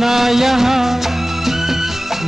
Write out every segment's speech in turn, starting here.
ना यहाँ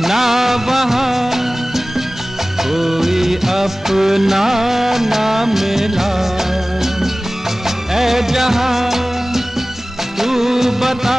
ना वहाँ कोई अपना ना मिला। ऐ जहाँ तू बता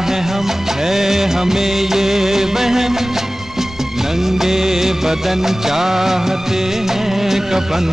है हम, है हमें ये वहम नंगे बदन चाहते हैं कपन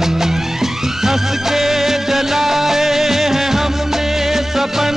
हंस के जलाए हैं हमने सपन।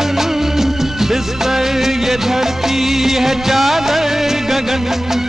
बिस्तर ये धरती है चादर गगन।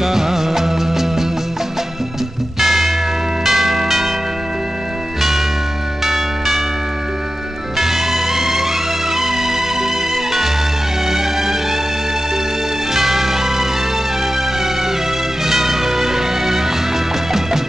कहाँ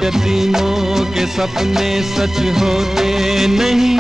यतीमों के सपने सच होते नहीं।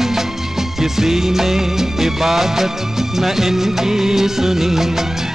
किसी ने इबादत न इनकी सुनी।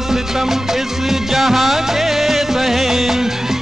सितम इस जहाँ के सहे।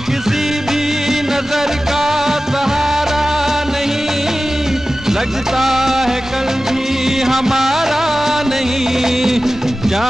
किसी भी नज़र का सहारा नहीं। लगता है कल भी हमारा नहीं। जा